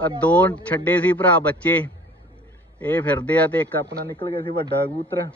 ਆ ਦੋ ਛੱਡੇ ਸੀ ਭਰਾ ਬੱਚੇ। ਇਹ ਫਿਰਦੇ ਆ ਤੇ ਇੱਕ ਆਪਣਾ ਨਿਕਲ ਗਿਆ ਸੀ ਵੱਡਾ ਕਬੂਤਰ।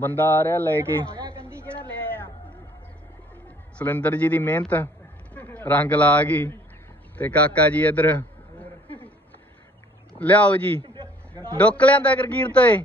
ਬੰਦਾ ਆ ਰਿਹਾ ਲੈ ਕੇ। ਕੰਦੀ ਸੁਲਿੰਦਰ ਜੀ ਦੀ ਮਿਹਨਤ। ਰੰਗ ਲਾ ਗਈ। ਤੇ ਕਾਕਾ ਜੀ ਇਧਰ। ਲਿਆਓ ਜੀ। ਡੁੱਕ ਲਿਆਂਦਾ ਕਰਕੀਰਤ ਓਏ।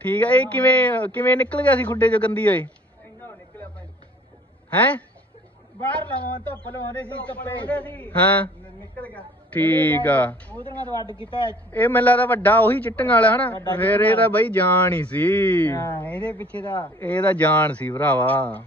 ਠੀਕ ਆ, ਇਹ ਕਿਵੇਂ ਕਿਵੇਂ ਨਿਕਲ ਗਿਆ ਸੀ ਖੁੱਡੇ ਚੋਂ ਗੰਦੀ ਹੋਏ ਇੰਨਾ ਹੈ? ਬਾਹਰ ਲਾਵਾਂ ਧੁੱਪ ਲਵਾਉਂਦੇ ਸੀ ਧੁੱਪੇ ਸੀ। ਹਾਂ। ਨਿਕਲ ਗਿਆ। ਠੀਕ ਆ। ਉਧਰ ਮੈਂ ਤਾਂ ਅੱਡ ਕੀਤਾ ਇਹ ਮੈਨੂੰ ਲੱਗਦਾ ਵੱਡਾ ਉਹੀ ਚਿੱਟੀਆਂ ਵਾਲਾ ਹਨਾ। ਫਿਰ ਇਹ ਤਾਂ ਬਈ ਜਾਨ ਹੀ ਸੀ। ਹਾਂ ਇਹਦੇ ਪਿੱਛੇ ਦਾ। ਇਹ ਤਾਂ ਜਾਨ ਸੀ ਭਰਾਵਾ।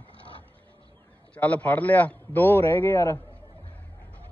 ਚੱਲ ਫੜ ਲਿਆ। ਦੋ ਰਹਿ ਗਏ ਯਾਰ।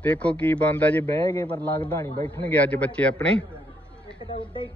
ਦੇਖੋ ਕੀ ਬੰਦਾ ਜੇ ਬਹਿ ਗਏ ਪਰ ਲੱਗਦਾ ਨਹੀਂ ਬੈਠਣਗੇ ਅੱਜ ਬੱਚੇ ਆਪਣੇ। ਇੱਕ ਤਾਂ ਉੱਡੇ ਹੀ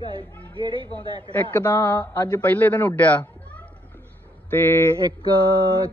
ਜਿਹੜੇ ਹੀ ਪਾਉਂਦਾ ਇੱਕ ਇੱਕ ਤਾਂ ਅੱਜ ਪਹਿਲੇ ਦਿਨ ਉੱਡਿਆ। ਤੇ ਇੱਕ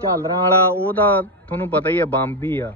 ਝਾਲਰਾਂ ਵਾਲਾ ਉਹਦਾ ਤੁਹਾਨੂੰ ਪਤਾ ਹੀ ਆ ਬੰਬ ਹੀ ਆ।